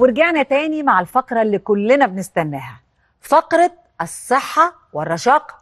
ورجعنا تاني مع الفقرة اللي كلنا بنستناها. فقرة الصحة والرشاقة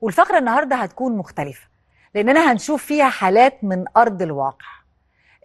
والفقرة النهاردة هتكون مختلفة لأننا هنشوف فيها حالات من أرض الواقع.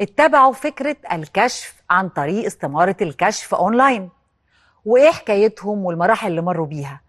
اتبعوا فكرة الكشف عن طريق استمارة الكشف أونلاين. وإيه حكايتهم والمراحل اللي مروا بيها؟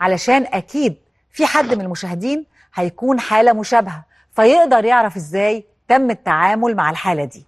علشان أكيد في حد من المشاهدين هيكون حالة مشابهة فيقدر يعرف إزاي تم التعامل مع الحالة دي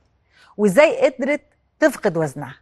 وإزاي قدرت تفقد وزنها.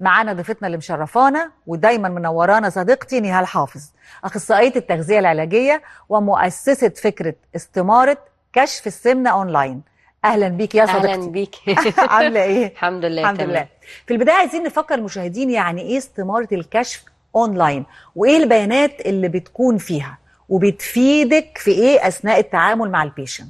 معانا ضيفتنا اللي مشرفانا ودايما منورانا صديقتي نهال حافظ أخصائية التغذية العلاجية ومؤسسة فكرة استمارة كشف السمنة أونلاين. أهلا بيك يا صديقتي. أهلا بيك. عاملة إيه؟ الحمد لله الحمد. لله. في البداية عايزين نفكر المشاهدين يعني إيه استمارة الكشف أونلاين وإيه البيانات اللي بتكون فيها وبتفيدك في إيه أثناء التعامل مع ال patient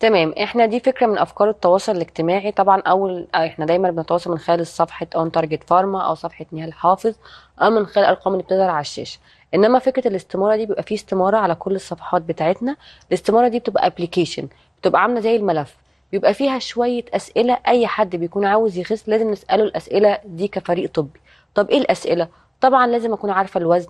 تمام. إحنا دي فكرة من أفكار التواصل الاجتماعي طبعا. أول آه، إحنا دايما بنتواصل من خلال صفحة On Target Pharma أو صفحة نهال حافظ أو من خلال الارقام اللي بتظهر على الشاشة. إنما فكرة الاستمارة دي بيبقى فيه استمارة على كل الصفحات بتاعتنا. الاستمارة دي بتبقى application بتبقى عاملة زي الملف. بيبقى فيها شوية أسئلة أي حد بيكون عاوز يخس لازم نسأله الأسئلة دي كفريق طبي. طب إيه الأسئلة؟ طبعا لازم أكون عارفة الوزن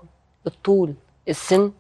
الطول السن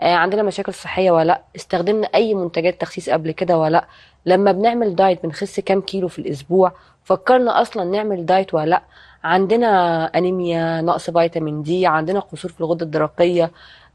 عندنا مشاكل صحية ولا لأ؟ استخدمنا أي منتجات تخسيس قبل كده ولا لأ؟ لما بنعمل diet بنخس كام كيلو في الأسبوع؟ فكرنا أصلا نعمل diet ولا لأ؟ عندنا أنيميا نقص فيتامين D عندنا قصور في الغدة الدرقية آه،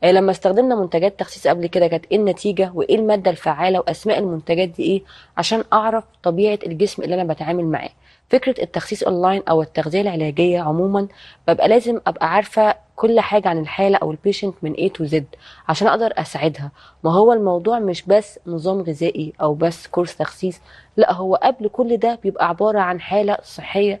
لما استخدمنا منتجات تخسيس قبل كده كانت إيه النتيجة وإيه المادة الفعالة وأسماء المنتجات دي إيه؟ عشان أعرف طبيعة الجسم اللي أنا بتعامل معاه. فكرة التخسيس أونلاين أو التغذية العلاجية عموما ببقى لازم أبقى عارفة كل حاجة عن الحالة أو ال patient من A to Z عشان أقدر أساعدها. ما هو الموضوع مش بس نظام غذائي أو بس course تخسيس لا هو قبل كل ده بيبقى عبارة عن حالة صحية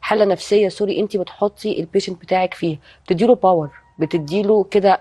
حالة نفسية sorry انت بتحطي ال patient بتاعك فيها بتديله power بتديله كده آه،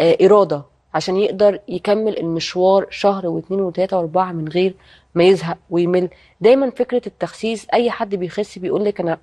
إرادة عشان يقدر يكمل المشوار شهر واثنين وثلاثه وأربعة من غير ما يزهق ويمل. دايما فكرة التخسيس أي حد بيخس بيقول لك أنا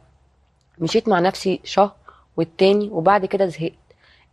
مشيت مع نفسي شهر والتاني وبعد كده زهقت.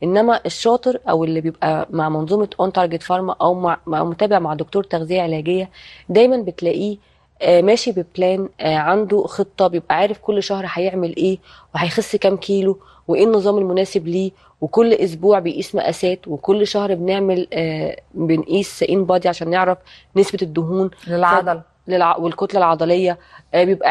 إنما الشاطر أو اللي بيبقى مع منظومة On Target Pharma أو مع, مع متابع مع دكتور تغذية علاجية دايما بتلاقيه آه، ماشي ب plan آه، عنده خطة بيبقى عارف كل شهر هيعمل إيه وهيخس كام كيلو وإيه النظام المناسب ليه؟ وكل أسبوع بيقيس مقاسات وكل شهر بنعمل آه، بنقيس InBody عشان نعرف نسبة الدهون. للعضل. للع... والكتلة العضلية. آه، بيبقى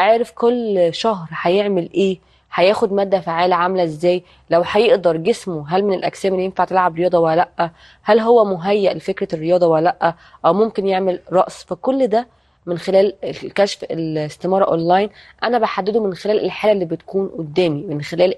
عارف كل شهر هيعمل إيه هياخد مادة فعالة عاملة إزاي لو هيقدر جسمه هل من الأجسام اللي ينفع تلعب رياضة ولا لأ هل هو مهيأ لفكرة الرياضة ولا لأ أو ممكن يعمل رقص. فكل ده من خلال الكشف الاستمارة اونلاين أنا بحدده من خلال الحالة اللي بتكون قدامي من خلال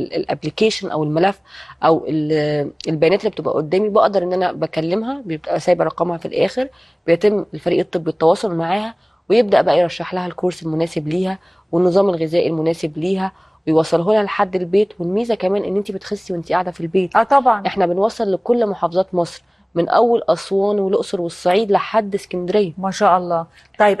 ال application أو الملف أو ال- البيانات اللي بتبقى قدامي. بقدر إن أنا بكلمها بيبقى سايبة رقمها في الآخر بيتم الفريق الطبي التواصل معاها ويبدأ بقى يرشح لها الكورس المناسب ليها والنظام الغذائي المناسب ليها ويوصله لها لحد البيت. والميزة كمان إن انت بتخسي وانت قاعدة في البيت. آه طبعا. إحنا بنوصل لكل محافظات مصر. من أول أسوان والأقصر والصعيد لحد اسكندرية. ما شاء الله. طيب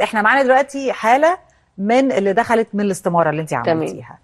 إحنا معانا دلوقتي حالة من اللي دخلت من الاستمارة اللي انت تمام. عملتيها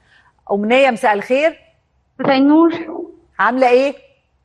أمنية مساء الخير. مساء النور. عاملة إيه؟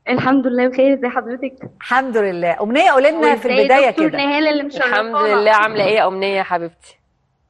الحمد لله بخير. ازي حضرتك؟ الحمد لله. أمنية قولي لنا في البداية كده. نهال اللي مشرفانا الحمد لله. عاملة إيه يا أمنية يا حبيبتي؟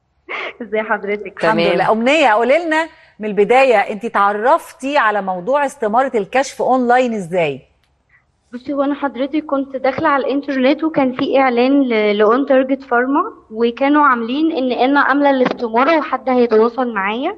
ازي حضرتك؟ الحمد. لله. أمنية قولي لنا من البداية انت تعرفتي على موضوع استمارة الكشف أونلاين إزاي؟ بصي هو أنا حضرتك كنت داخلة على الإنترنت وكان في إعلان ل On Target Pharma وكانوا عاملين إن أنا عامله الاستمارة وحد هيتواصل معايا.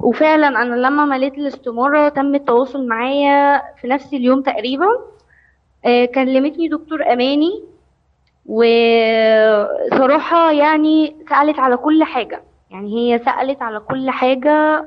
وفعلا أنا لما مليت الاستمارة تم التواصل معايا في نفس اليوم تقريبا. آه، كلمتني دكتور أماني وصراحه يعني سألت على كل حاجة. يعني هي سألت على كل حاجة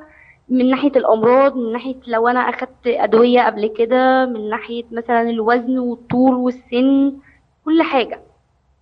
من ناحية الأمراض من ناحية لو أنا أخدت أدوية قبل كده من ناحية مثلا الوزن والطول والسن كل حاجة.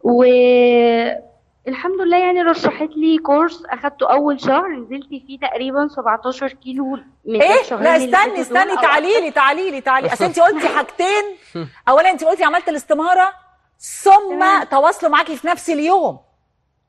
والحمد لله يعني رشحت لي كورس أخدته أول شهر نزلت فيه تقريبا 17 كيلو من إيه؟ لا استني استني تعالي لي تعالي لي تعالي. أصل انت قلتي حاجتين. اولا انت قلتي عملت الاستمارة ثم. تواصلوا معاكي في نفس اليوم.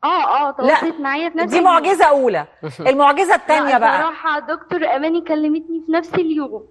آه آه تواصلت معايا في نفس دي اليوم. معجزة أولى. المعجزة الثانية بقى. صراحة دكتور أماني كلمتني في نفس اليوم.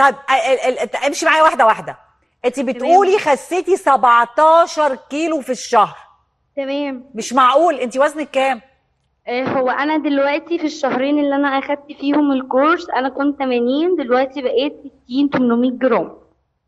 ال- ال- ال- امشي معايا واحدة واحدة. انت بتقولي خسيتي 17 كيلو في الشهر. تمام. مش معقول. انت وزنك كام؟ آه، هو أنا دلوقتي في الشهرين اللي أنا أخدت فيهم الكورس أنا كنت 80 دلوقتي بقيت 60 800 جرام.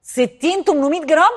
60 800 جرام؟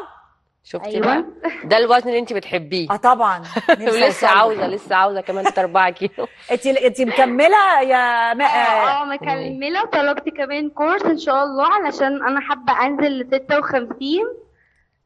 شفتي أيوه. بقى؟ ده الوزن اللي انت بتحبيه. آه طبعا. ولسه عاوزة لسه عاوزة كمان 3 4 كيلو. انت انت مكملة يا ما آه آه. مكملة. طلبت كمان كورس إن شاء الله علشان أنا حابة أنزل ل 56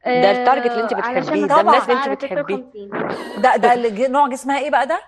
ده ال target اللي انت آه، بتحبيه، ده الناس اللي انت بتحبيه. 56. ده ده نوع جسمها إيه بقى ده؟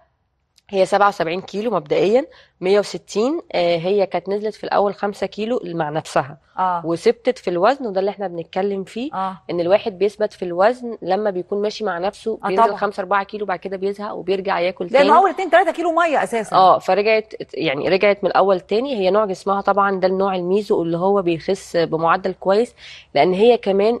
هي 77 كيلو مبدئيا 160 آه، هي كانت نزلت في الأول 5 كيلو مع نفسها. آه. وثبتت في الوزن وده اللي إحنا بنتكلم فيه آه. إن الواحد بيثبت في الوزن لما بيكون ماشي مع نفسه آه بينزل طبعا. 5 4 كيلو بعد كده بيزهق وبيرجع ياكل تاني. اول 2 3 كيلو مية أساسا. آه فرجعت يعني رجعت من الأول تاني. هي نوع جسمها طبعا ده النوع الميزو اللي هو بيخس بمعدل كويس لأن هي كمان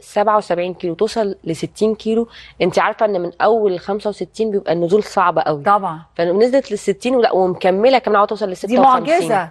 77 كيلو توصل ل 60 كيلو. أنت عارفة إن من أول 65 بيبقى النزول صعب قوي طبعا. فنزلت لل 60 ولا ومكملة كمان عاوزة توصل ل دي 56 معجزة.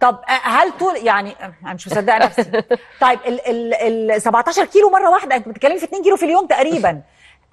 طب هل طول يعني أنا مش مصدقة نفسي. طيب ال ال ال 17 كيلو مرة واحدة أنت بتتكلمي في 2 كيلو في اليوم تقريبا.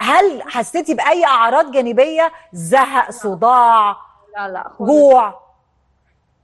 هل حسيتي بأي أعراض جانبية؟ زهق صداع لا لا خالص. جوع؟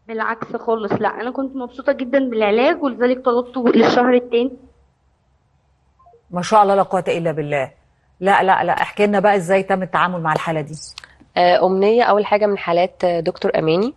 بالعكس خالص لا. أنا كنت مبسوطة جدا بالعلاج ولذلك طلبته للشهر التاني. ما شاء الله لا قوة إلا بالله. لا لا لا. احكي لنا بقى إزاي تم التعامل مع الحالة دي. آه، أمنية أول حاجة من حالات آه، دكتور أماني.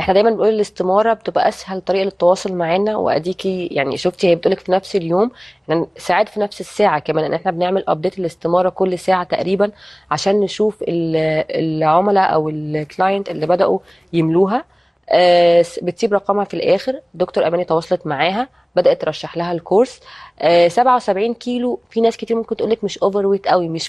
إحنا دايما بنقول الاستمارة بتبقى أسهل طريقة للتواصل معانا وأديكي يعني شفتي هي بتقولك في نفس اليوم إحنا ساعات في نفس الساعة كمان إن إحنا بنعمل update الاستمارة كل ساعة تقريبا عشان نشوف ال- العملاء أو ال client اللي بدأوا يملوها. آه، بتسيب رقمها في الآخر. دكتور أماني تواصلت معاها بدأت ترشح لها الكورس. آه، 77 كيلو. في ناس كتير ممكن تقولك مش overweight قوي مش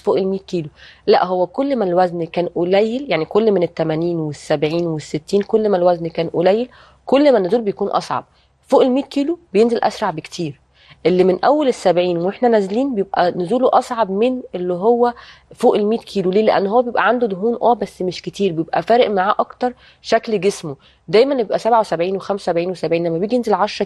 فوق ال 100 كيلو. لا هو كل ما الوزن كان قليل يعني كل من ال 80 وال 70 وال 60 كل ما الوزن كان قليل كل ما النزول بيكون أصعب. فوق ال 100 كيلو بينزل أسرع بكتير. اللي من أول ال 70 وإحنا نازلين بيبقى نزوله أصعب من اللي هو فوق ال 100 كيلو. ليه؟ لأن هو بيبقى عنده دهون آه بس مش كتير. بيبقى فارق معاه أكتر شكل جسمه. دايما يبقى 77 و75 و70 لما بيجي ينزل 10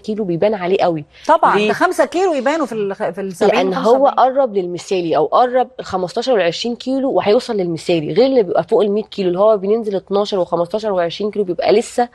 كيلو بيبان عليه قوي. طبعا؟ ده 5 كيلو يبانوا في ال في ال 70 لأن هو قرب للمثالي أو قرب ال 15 وال 20 كيلو وهيوصل للمثالي. غير اللي بيبقى فوق ال 100 كيلو اللي هو بينزل 12 و15 و20 كيلو بيبقى لسه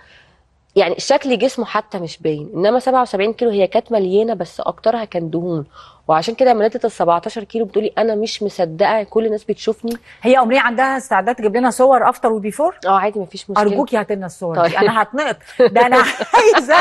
يعني شكل جسمه حتى مش باين إنما 77 كيلو هي كانت مليانة بس أكترها كان دهون. وعشان كده لما نزلت ال 17 كيلو بتقولي أنا مش مصدقة كل الناس بتشوفني. هي أمنية عندها استعداد تجيب لنا صور after و before آه عادي مفيش مشكلة. ارجوكي هات لنا الصور. طيب. أنا هتنقط. ده أنا عايزة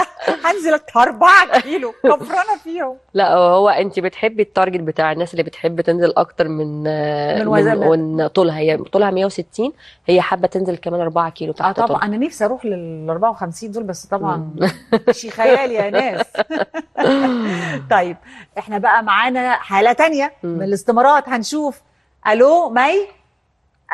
هنزل 4 كيلو. كفرانة فيهم. لا هو أنت بتحبي ال target بتاع الناس اللي بتحب تنزل أكتر من من من, من طولها. هي طولها 160 هي حابة تنزل كمان 4 كيلو آه تحت طبعا. طولها أنا نفسي أروح لل 54 دول بس طبعا شي خيال يا ناس. طيب إحنا بقى معانا حالة تانية مم. من الاستمارات. هنشوف. ألو مي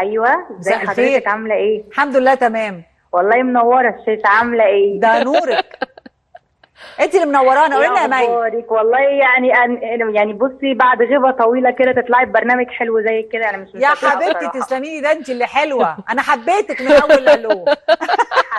أيوه. ازي. حضرتك؟ عاملة إيه؟ الحمد لله تمام. والله منورة الشاشه عاملة إيه؟ ده نورك. انت اللي منورانا قولي لنا يا مي والله يعني أن... يعني بصي بعد غيبة طويلة كده تطلعي ببرنامج حلو زي كده. يعني مش يا حبيبتي بصراحة. تسلمي لي ده انت اللي حلوة. أنا حبيتك من أول ألو.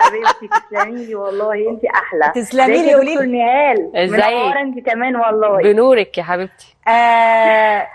حبيبتي تسلمي لي والله انت أحلى. تسلمي لي قولي لي. نهال. ازيك؟ منوره انت كمان والله. بنورك يا حبيبتي. آه آه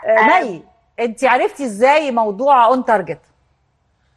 مي انت عرفتي إزاي موضوع On Target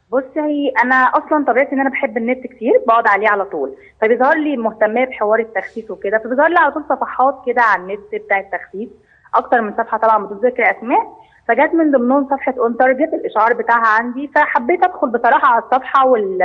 بصي أنا أصلا طبيعتي إن أنا بحب النت كتير بقعد عليه على طول. فبيظهر لي مهتمه بحوار التخسيس وكده فبيظهر لي على طول صفحات كده على النت بتاع التخسيس أكتر من صفحة طبعا بدون ذكر أسماء. فجت من ضمنهم صفحة On Target الإشعار بتاعها عندي فحبيت أدخل بصراحة على الصفحة وال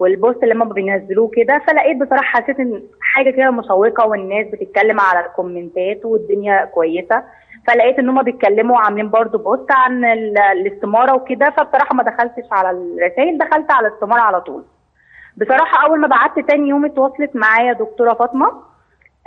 وال post اللي هم بينزلوه كده فلقيت بصراحة حسيت إن حاجة كده مشوقة والناس بتتكلم على الكومنتات والدنيا كويسة. فلقيت إن هم بيتكلموا عاملين برضو post عن ال- الاستمارة وكده فبصراحة ما دخلتش على الرسائل دخلت على الاستمارة على طول. بصراحة أول ما بعت تاني يوم اتواصلت معايا دكتورة فاطمة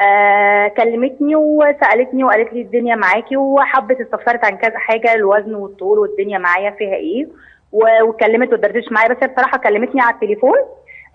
آه كلمتني وسألتني وقالت لي الدنيا معاكي وحبت استفسرت عن كذا حاجة الوزن والطول والدنيا معايا فيها إيه. و- واتكلمت ودردشت معايا بس هي بصراحة كلمتني على التليفون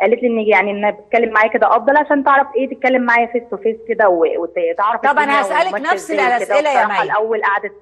قالت لي إن يعني إن بتتكلم معايا كده أفضل عشان تعرف إيه تتكلم معايا face to face كده وتعرف طب هسألك وماشية نفس. الأسئلة يا مي. الأول قعدت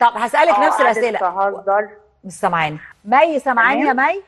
طب هسألك آه، نفس قعدت الأسئلة. تهزر. مش سامعاني. مي سامعاني يا مي؟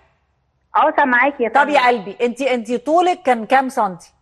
آه سامعاكي يا طب يا. قلبي أنت أنت طولك كان كام سنتي؟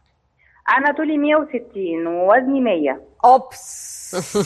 أنا طولي 160 ووزني 100 oops.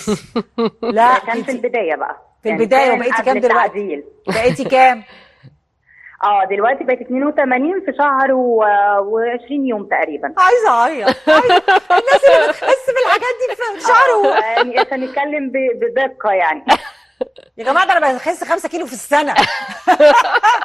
لا ده كان في البداية بقى. في يعني البداية كان وبقيتي كام دلوقتي؟ بقيتي كام؟ آه دلوقتي بقت 82 في شهر و20 يوم تقريبا. عايزة أعيط الناس اللي بتخس بالحاجات دي في شهر و... آه، يعني عشان نتكلم بدقة يعني. يا جماعة ده أنا بخس 5 كيلو في السنة.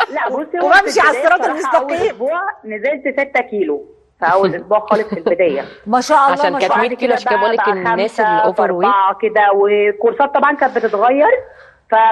لا بصي وبمشي على الصراط المستقيم. أسبوع نزلت 6 كيلو. في اول أسبوع خالص في البداية. ما شاء الله عشان كانت شاء 100 الله كيلو عشان كده بقول لك الناس الأوفر ويت. كده والكورسات طبعا كانت بتتغير.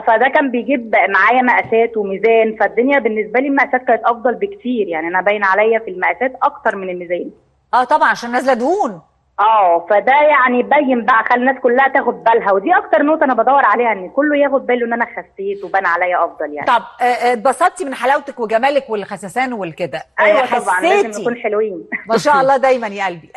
فده كان بيجيب معايا مقاسات وميزان. فالدنيا بالنسبة لي المقاسات كانت أفضل بكتير. يعني أنا باين عليا في المقاسات أكتر من الميزان. آه طبعا عشان نازلة دهون. آه فده يعني بين بقى خلي الناس كلها تاخد بالها. ودي أكتر نقطة أنا بدور عليها إن كله ياخد باله إن أنا خسيت وبان عليا أفضل يعني. طب آه، آه، اتبسطتي من حلاوتك وجمالك والخسسان والكده؟ آه، أيوه طبعا لازم نكون حلوين. ما شاء الله دايما يا قلبي.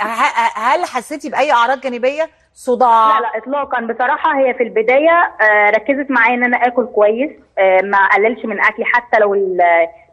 هل حسيتي بأي أعراض جانبية؟ صداع. لا لا اطلاقا. بصراحة هي في البداية آه، ركزت معايا إن أنا آكل كويس آه، ما اقللش من أكلي حتى لو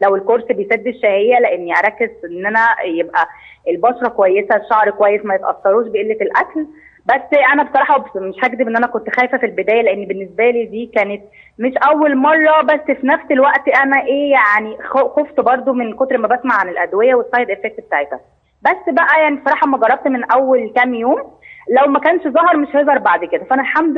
لو الكورس بيسد الشهية لأني أركز إن أنا يبقى البشرة كويسة الشعر كويس ما يتأثروش بقلة الأكل. بس أنا بصراحة مش هكدب إن أنا كنت خايفة في البداية لأن بالنسبة لي دي كانت مش أول مرة. بس في نفس الوقت أنا إيه يعني خفت برضو من كتر ما بسمع عن الأدوية وال side effect بتاعتها. بس بقى يعني بصراحة ما جربت من أول كام يوم. لو ما كانش ظهر مش هيظهر بعد كده. فأنا الحمد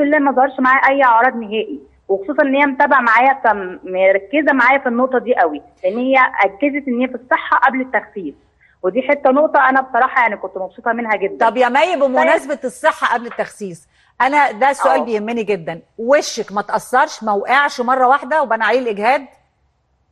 لله ما ظهرش معايا أي أعراض نهائي. وخصوصا إن هي متابعة معايا فمركزة معايا في النقطة دي قوي. لأن هي اكدت إن هي في الصحة قبل التخسيس ودي حتة نقطة أنا بصراحة يعني كنت مبسوطة منها جدا. طب يا مي بمناسبة الصحة قبل التخسيس أنا ده سؤال أه. بيهمني جدا. وشك ما تأثرش ما وقعش مرة واحدة وبان عليه الاجهاد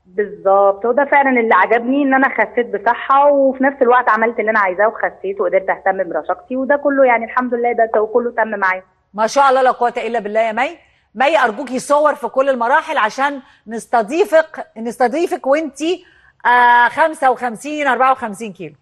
بالظبط. وده فعلا اللي عجبني إن أنا خسيت بصحة وفي نفس الوقت عملت اللي أنا عايزاه وخسيت وقدرت أهتم برشاقتي وده كله يعني الحمد لله ده كله تم معايا. ما شاء الله لا قوة إلا بالله يا مي. مي ارجوكي صور في كل المراحل عشان نستضيفك نستضيفك وإنتي آه 55 54 كيلو.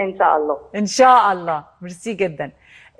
إن شاء الله. إن شاء الله. ميرسي جدا.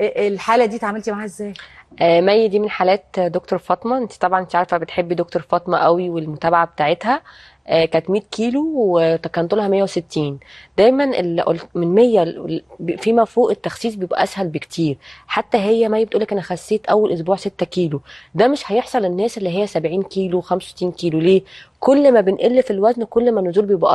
الحالة دي اتعاملتي معاها إزاي؟ مي دي من حالات دكتور فاطمة. انت طبعا انت عارفة بتحبي دكتور فاطمة قوي والمتابعة بتاعتها. آه، كانت 100 كيلو وكان طولها 160 دايما اللي من 100 ل- فيما فوق التخسيس بيبقى أسهل بكتير. حتى هي مي بتقول لك أنا خسيت أول أسبوع 6 كيلو. ده مش هيحصل للناس اللي هي 70 كيلو 65 كيلو. ليه؟ كل ما بنقل في الوزن كل ما النزول بيبقى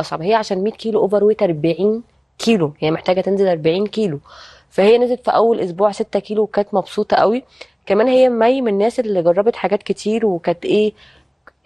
أصعب. هي عشان 100 كيلو overweight 40 كيلو. هي محتاجة تنزل 40 كيلو. فهي نزلت في أول أسبوع 6 كيلو وكانت مبسوطة قوي. كمان هي مي من الناس اللي جربت حاجات كتير وكانت إيه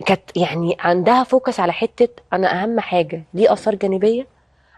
كانت يعني عندها focus على حتة أنا أهم حاجة ليه آثار جانبية؟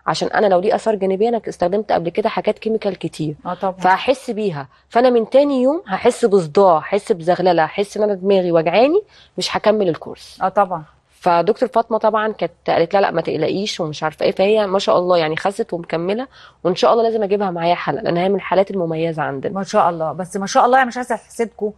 عشان أنا لو ليه آثار جانبية أنا استخدمت قبل كده حاجات chemical كتير. آه طبعا. فهحس بيها. فأنا من تاني يوم هحس بصداع هحس بزغللة هحس إن أنا دماغي وجعاني مش هكمل ال course. آه طبعا. فدكتور فاطمة طبعا كانت قالت لا لا ما تقلقيش ومش عارفة إيه. فهي ما شاء الله يعني خست ومكملة وإن شاء الله لازم أجيبها معايا حلقه لأن هي من الحالات المميزة عندنا. ما شاء الله. بس ما شاء الله يعني مش عايزة أحسدكم.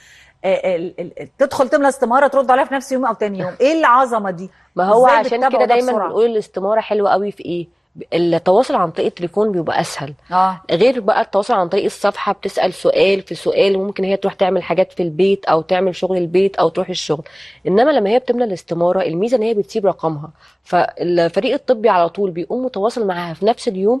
تدخل تملى استمارة ترد عليها في نفس يوم أو تاني يوم. إيه العظمة دي؟ ما هو عشان كده ده دايما؟ بنقول الاستمارة حلوة قوي في إيه؟ التواصل عن طريق التليفون بيبقى أسهل. آه. غير بقى التواصل عن طريق الصفحة بتسأل سؤال في سؤال وممكن هي تروح تعمل حاجات في البيت أو تعمل شغل البيت أو تروح الشغل. إنما لما هي بتملى الاستمارة الميزة إن هي بتسيب رقمها. فالفريق الطبي على طول بيقوم متواصل معاها في نفس اليوم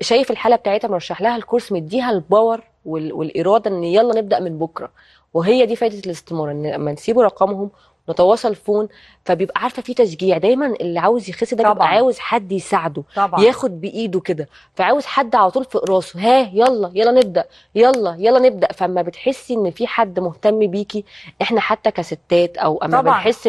شايف الحالة بتاعتها مرشح لها ال course مديها ال power وال- والإرادة إن يلا نبدأ من بكرة. وهي دي فايدة الاستمارة إن لما نسيبوا رقمهم نتواصل فون فبيبقى عارفة في تشجيع. دايما اللي عاوز يخس ده بيبقى. عاوز حد يساعده طبعا. ياخد بإيده كده. فعاوز حد على طول فوق راسه ها يلا يلا نبدأ يلا يلا نبدأ. فاما بتحسي إن في حد مهتم بيكي؟ إحنا حتى كستات أو أما طبعاً. بنحس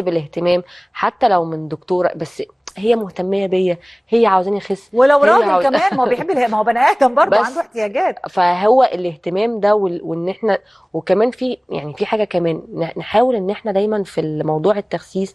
بالاهتمام حتى لو من دكتورة بس هي مهتمية بيا هي عاوزاني أخس ولو راجل عاوز- كمان ما هو بيحب ما هو بني آدم برضه عنده احتياجات. فهو الاهتمام ده وال- وإن إحنا وكمان في يعني في حاجة كمان نحاول إن إحنا دايما في موضوع التخسيس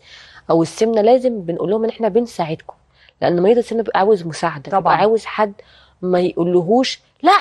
أو السمنة لازم بنقول لهم إن إحنا بنساعدكم لأن مريض السمنة بيبقى عاوز مساعدة طبعاً. بيبقى عاوز حد ما يقولهوش لأ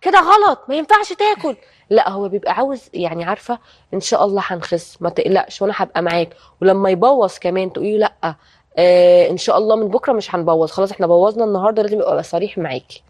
كده غلط ما ينفعش تاكل. لأ هو بيبقى عاوز يعني عارفة إن شاء الله هنخس ما تقلقش وأنا هبقى معاك. ولما يبوظ كمان تقولي لأ آه إن شاء الله من بكرة مش هنبوظ. خلاص إحنا بوظنا النهارده لازم يبقى صريح معاكي.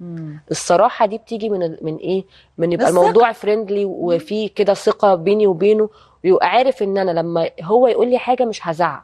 الصراحة دي بتيجي من من إيه؟ من يبقى. الموضوع friendly وفي كده ثقة بيني وبينه. ويبقى عارف إن أنا لما هو يقول لي حاجة مش هزعق.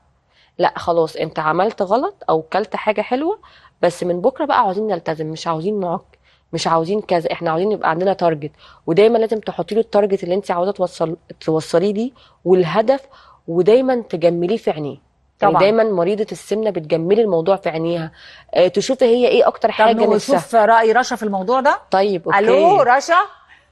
لا خلاص أنت عملت غلط أو كلت حاجة حلوة بس من بكرة بقى عاوزين نلتزم. مش عاوزين نعك مش عاوزين كذا. إحنا عاوزين يبقى عندنا target ودايما لازم تحطي له ال target اللي أنت عاوزة توصل توصليه ليه والهدف ودايما تجمليه في عينيه. يعني طبعاً. دايما مريضة السمنة بتجملي الموضوع في عينيها. آه، تشوفي هي إيه أكتر حاجة نفسها. نشوف رأي رشا في الموضوع ده. طيب okay. ألو رشا؟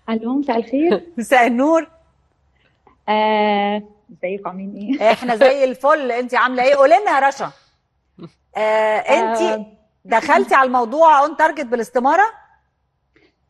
ألو مساء الخير. مساء النور. آه، ازيكم عاملين إيه؟ إحنا زي الفل. انت عاملة إيه؟ قولي لنا يا رشا. آه انت آه. دخلتي على الموضوع On Target بالاستمارة؟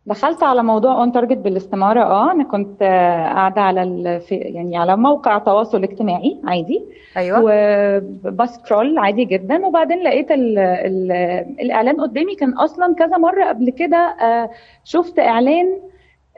دخلت على موضوع On Target بالاستمارة. آه أنا كنت آه، قاعدة على ال... في يعني على موقع تواصل اجتماعي عادي. أيوه. وب scroll عادي جدا. وبعدين لقيت ال... ال... الإعلان قدامي كان أصلا كذا مرة قبل كده آه، شفت إعلان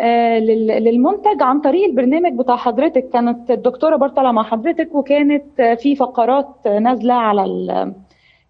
آه، لل- للمنتج عن طريق البرنامج بتاع حضرتك. كانت الدكتورة طالعه مع حضرتك وكانت في فقرات نازلة على ال...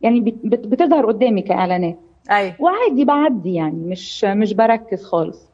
يعني بت- بت- بتظهر قدامي كإعلانات. أيوه وعادي بعدي يعني مش مش بركز خالص.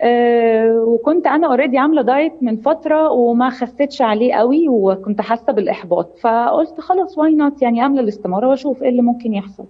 أه وكنت أنا already عاملة diet من فترة وما خسيتش عليه قوي وكنت حاسة بالإحباط. فقلت خلاص why not يعني أملى الاستمارة وأشوف إيه اللي ممكن يحصل.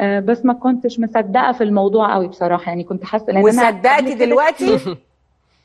أه بس ما كنتش مصدقة في الموضوع قوي بصراحة. يعني كنت حاسة وصدقتي دلوقتي؟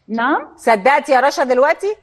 نعم؟ صدقتي يا رشا دلوقتي؟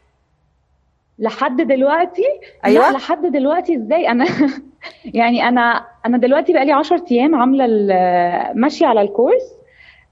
لحد دلوقتي؟ أيوة. لا لحد دلوقتي إزاي؟ أنا يعني أنا أنا دلوقتي بقالي 10 أيام عاملة ال- ماشية على الكورس.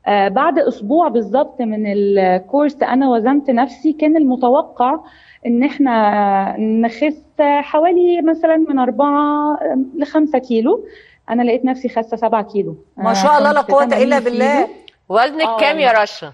آه، بعد أسبوع بالظبط من الكورس أنا وزنت نفسي كان المتوقع إن إحنا نخس حوالي مثلا من 4 ل 5 كيلو. أنا لقيت نفسي خاسه 7 كيلو. ما آه، شاء الله لا قوة إلا 80 بالله. وزنك آه كام يا والله. رشا؟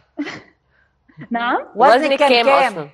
نعم؟ وزنك كام؟ أصلا؟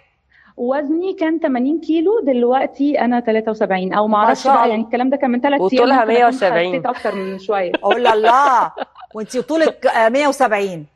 وزني كان 80 كيلو دلوقتي أنا 73 أو ما أعرفش بقى. يعني الكلام ده كان من 3 أيام وطولها ممكن أكون 170. خسيت أكتر من شوية. قول الله وانت طولك آه، 170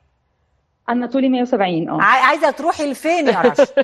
أنا طولي 170 آه. عاي- عايزة تروحي لفين يا رشا؟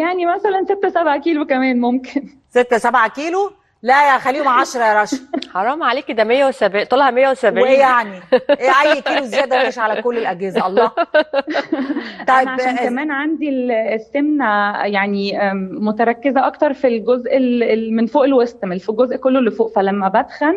يعني مثلا 6 7 كيلو كمان ممكن. 6 7 كيلو؟ لا يا خليهم 10 يا رشا. حرام عليكي ده 170 طولها 170 وايه يعني إيه أي كيلو زيادة وحش على كل الأجهزة الله. طيب أنا عشان آه، كمان عندي ال- السمنة يعني متركزة أكتر في الجزء ال- ال- من فوق الوسط من في الجزء كله اللي فوق فلما بدخن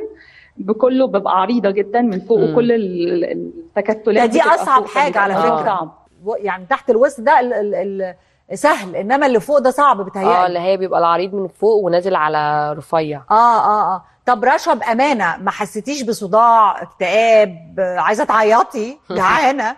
بكله ببقى عريضة جدا من فوق مم. وكل ال- ال- التكتلات ده دي فوق، حاجة على. صعب و- يعني تحت الوسط ده ال ال ال سهل إنما اللي فوق ده صعب آه بتهيألي اللي هي بيبقى العريض من فوق ونازل على رفيع. آه آه آه. طب رشا بأمانة ما حسيتيش بصداع اكتئاب عايزة تعيطي؟ جعانه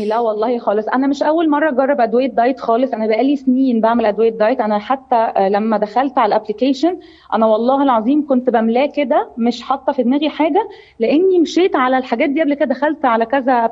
لا والله خالص. أنا مش أول مرة أجرب أدوية diet خالص. أنا بقالي سنين بعمل أدوية diet. أنا حتى آه، لما دخلت على ال application أنا والله العظيم كنت بملاه كده مش حاطة في دماغي حاجة لأني مشيت على الحاجات دي قبل كده. دخلت على كذا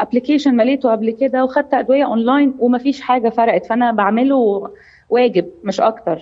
application مليته قبل كده وخدت أدوية اونلاين ومفيش حاجة فرقت. فأنا بعمله واجب مش أكتر.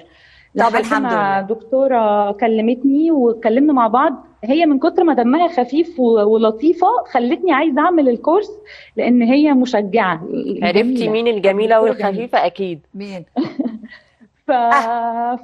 طب الحمد لله. دكتورة كلمتني واتكلمنا مع بعض هي من كتر ما دمها خفيف و- ولطيفة خلتني عايزة أعمل ال course لأن هي مشجعة. عرفتي. مين الجميلة والخفيفة؟ أكيد. مين؟ ف...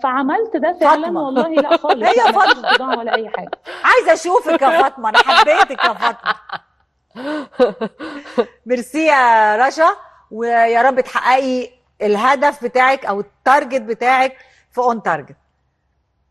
فعملت ده فعلا فاطمة. والله لا خالص. هي صداع ولا أي حاجة. عايزة أشوفك يا فاطمة. أنا حبيتك يا فاطمة. ميرسي يا رشا ويا رب تحققي الهدف بتاعك أو ال target بتاعك في On Target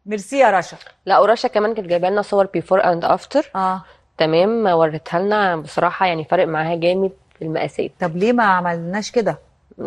merci يا رشا. لا ورشا كمان كانت جايبة لنا صور before and after آه. تمام وريتها لنا بصراحة يعني فارق معاها جامد في المقاسات. طب ليه ما عملناش كده؟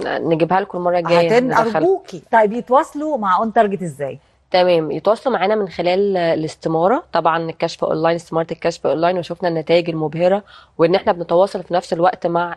نجيبها لكم المرة الجاية هتن. أرجوكي. طيب يتواصلوا مع On Target إزاي؟ تمام. يتواصلوا معانا من خلال الاستمارة. طبعا الكشف أونلاين استمارة الكشف أونلاين وشفنا النتائج المبهرة وإن إحنا بنتواصل في نفس الوقت مع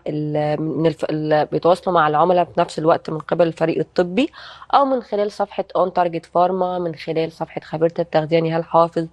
من. بيتواصلوا مع العملاء في نفس الوقت من قبل الفريق الطبي أو من خلال صفحة On Target Pharma من خلال صفحة خبيرة التغذية نهال حافظ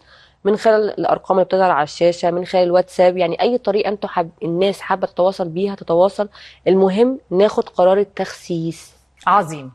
من خلال الأرقام اللي بتظهر على الشاشة من خلال الواتساب. يعني أي طريقة أنتوا حاب الناس حابة تتواصل بيها تتواصل. المهم ناخد قرار التخسيس. عظيم.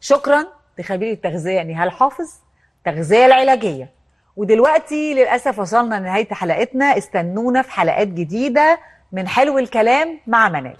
شكرا لخبير التغذية نهال حافظ. التغذيه العلاجية. ودلوقتي للأسف وصلنا لنهاية حلقتنا. استنونا في حلقات جديدة من حلو الكلام مع منال.